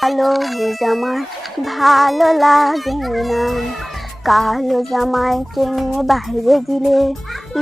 কালো জামাই ভালো লাগে না। কালো জামাই টেনে বাইরে দিলে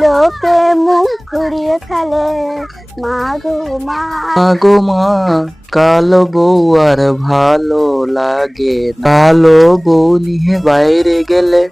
লোকে মুখ ঘুরিয়ে ফেলে। মা গো মা। গো মা কালো বউ আর ভালো লাগে। কালো বউ নিয়ে বাইরে গেলে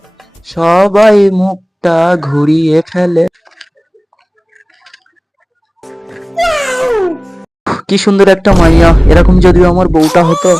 সবাই মুখটা ঘুরিয়ে ফেলে। কি সুন্দর একটা মাইয়া। এরকম যদি আমার বউটা হতো।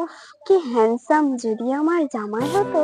উফ কি হ্যান্ডসাম যদি আমার জামাই হতো।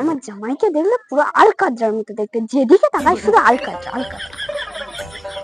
আমার জামাইকে দেখলে পুরো আলকাদ্রার মতো দেখতে। যেদিকে তাকায় শুধু আলকাদ্রা আলকাদ্রা।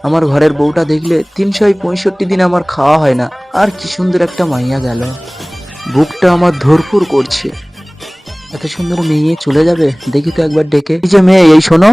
আমার ঘরের বউটা দেখলে তিনশো পঁয়ষট্টি দিন আমার খাওয়া হয় না। আর কি সুন্দর একটা মাইয়া গেল। বুকটা আমার ধরপুর করছে। এত সুন্দর মেয়ে চলে যাবে দেখি তো একবার ডেকে। এই যে মেয়ে এই শোনো।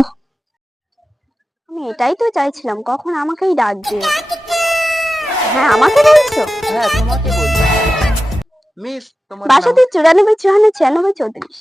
এটাই তো চাইছিলাম কখন আমাকেই ডাক দিও। হ্যাঁ আমাকে বলছো? হ্যাঁ তোমাকে বলছি। মিস তোমার বাসাতে চুরানব্বই চুয়ান্ন ছিয়ানব্বই চৌত্রিশ।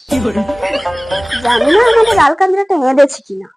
জানি না আমাদের এঁদেছি কিনা।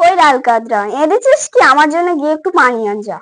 ওই লাল কাঁদরা এঁদেছিস কি? আমার জন্য গিয়ে একটু পানি আন যা।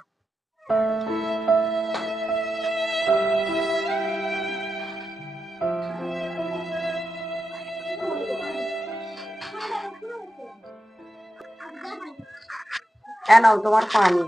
তোমার পানি।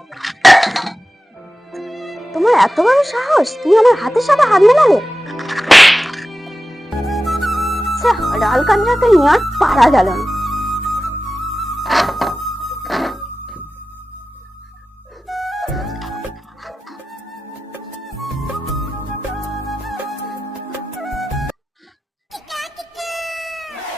তোমার এত বড় সাহস? তুমি আমার হাতের সাথে হাত মেলালে? ছ্যা, লাল নিয়ে আর পারা গেল না।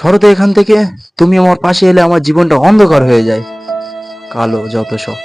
ধরো তো এখান থেকে তুমি আমার পাশে এলে আমার জীবনটা অন্ধকার হয়ে যায়। কালো যত সব।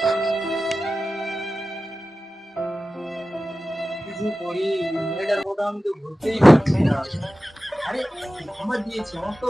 আমার দিয়েছি, আমার তো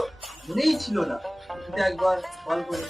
মনেই ছিল না। একবার কল করে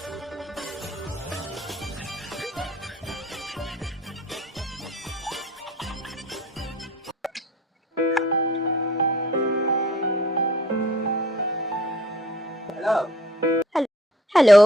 হ্যালো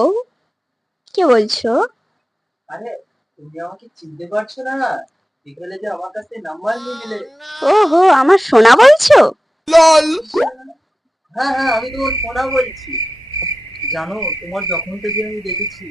কে বলছো? আরে তুমি আমাকে চিনতে পারছ না। বিকেলে যে আমার কাছে নাম্বার নিয়ে নিলে ওহো আমার সোনা বলছো? হ্যাঁ হ্যাঁ আমি তোমার সোনা বলছি। জানো তোমার যখন থেকে আমি দেখেছি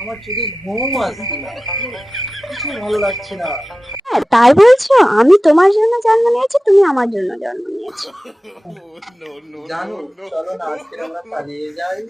আমার চোখে ঘুম আসছে না কিছু ভালো লাগছে না। হ্যাঁ তাই বলছো? আমি তোমার জন্য জন্ম নিয়েছি তুমি আমার জন্য জন্ম নিয়েছো। জানো চলো না আজকে আমরা পালিয়ে যাই।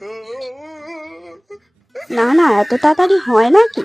না না এত তাড়াতাড়ি হয় নাকি?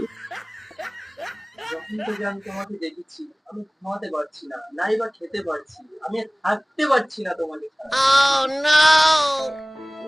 যখন থেকে আমি তোমাকে দেখেছি আমি ঘুমাতে পারছি না নাই বা খেতে পারছি আমি থাকতে পারছি না তোমাকে ছাড়া।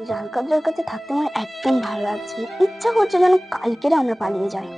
জালকাবদের কাছে থাকতে আমার একদম ভালো লাগছে ইচ্ছা করছে যেন কালকের আমরা পালিয়ে যাই।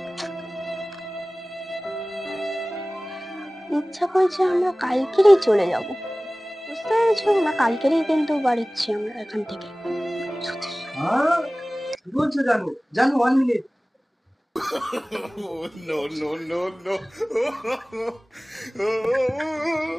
ইচ্ছা করছে আমরা কালকেরই চলে যাব। বুঝতে পেরেছ? আমরা কালকেরই কিন্তু বাড়িচ্ছি আমরা এখান থেকে। হ্যাঁ? জানো? জানো one minute no, no, no, no.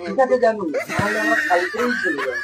ঠিক আছে জানো তাহলে আমরা কালকেই চলে যাব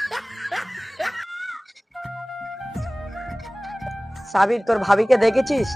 সাবির তোর ভাবিকে দেখেছিস?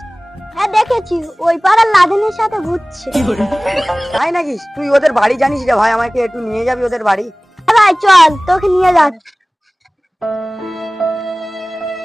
হ্যাঁ দেখেছি। ওই পাড়ার লাদেনের সাথে ঘুরছে। তাই নাকি? তুই ওদের বাড়ি জানিস রে ভাই আমাকে একটু নিয়ে যাবি ওদের বাড়ি? ভাই চল তোকে নিয়ে যাচ্ছি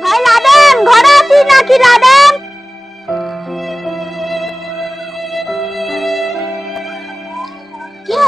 ভাই লাদেন ঘরে আছিস নাকি লাদেন?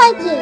হয়েছে?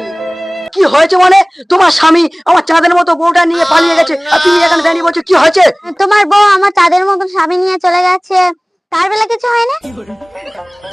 কি হয়েছে মানে? তোমার স্বামী আমার চাঁদের মতো বউটা নিয়ে পালিয়ে গেছে আর তুমি এখানে দাঁড়িয়ে বলছো কি হয়েছে? তোমার বউ আমার তাদের মতন স্বামী নিয়ে চলে গেছে। তার বেলা কিছু হয় না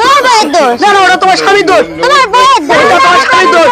তোমার বউয়ের দোষ। না না ওটা তোমার স্বামীর দোষ। তোমার বউয়ের দোষ। ওটা তোমার স্বামীর দোষ।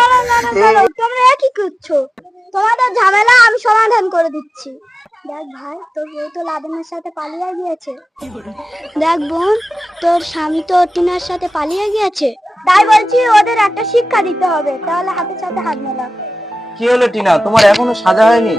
তোমরা কি করছ। তোমাদের ঝামেলা আমি সমাধান করে দিচ্ছি। দেখ ভাই তোর বউ তো লাদেনের সাথে পালিয়ে গিয়েছে। দেখ বোন তোর স্বামী তো টিনার সাথে পালিয়ে গিয়েছে। তাই বলছি ওদের একটা শিক্ষা দিতে হবে তাহলে হাতের সাথে হাত মেলা কি হলো টিনা? তোমার এখনও সাজা হয়নি?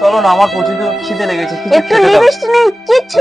চলো না আমার প্রচুর খিদে লেগেছে। একটু খেতে দাও। লিভিস্ট নেই কিচ্ছু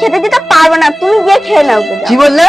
খেতে দিতে পারব না তুমি গিয়ে খেয়ে নাও কি বললে?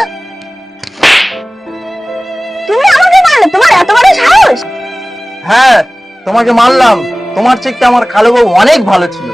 তুমি আমাকে মারলে তোমার এত বড় সাহস? হ্যাঁ তোমাকে মানলাম তোমার চেয়ে আমার কালো বউ অনেক ভালো ছিল।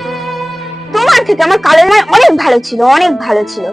তোমার থেকে আমার কালো মায় অনেক ভালো ছিল অনেক ভালো ছিল।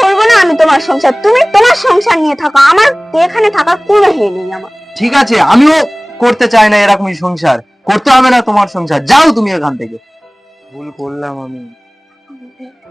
করব না আমি তোমার সংসার। তুমি তোমার সংসার নিয়ে থাকো আমার এখানে থাকার কোনো হে নেই আমার। ঠিক আছে আমিও করতে চাই না এরকমই সংসার। করতে হবে না তোমার সংসার যাও তুমি এখান থেকে। ভুল করলাম আমি।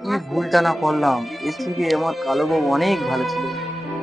কি ভুলটা না করলাম? এর থেকে আমার কালো বউ অনেক ভালো ছিল।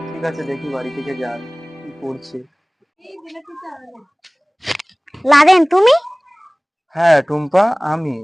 ঠিক আছে দেখি বাড়ি থেকে যাই কি করছে। লাদেন তুমি? হ্যাঁ টুম্পা আমি।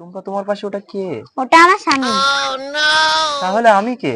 টুম্পা তোমার পাশে ওটা কে? ওটা আমার স্বামী। তাহলে আমি কে?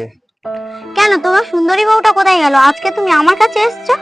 কেন তোমার সুন্দরী বউটা কোথায় গেল? আজকে তুমি আমার কাছে এসছো?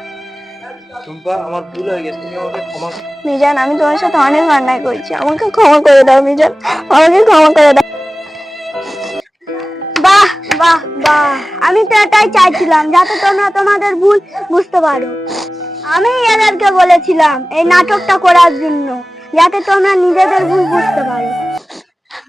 টুম্পা আমার ভুল হয়ে গেছে তুমি আমাকে ক্ষমা মিজান আমি তোমার সাথে অনেক অন্যায় করেছি। আমাকে ক্ষমা করে দাও মিজান। আমাকে ক্ষমা করে দাও। বাহ বাহ বাহ। আমি তো এটাই চাইছিলাম যাতে তোমরা তোমাদের ভুল বুঝতে পারো। আমি এদেরকে বলেছিলাম এই নাটকটা করার জন্য যাতে তোমরা নিজেদের ভুল বুঝতে পারো।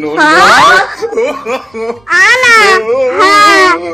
আনা হ্যাঁ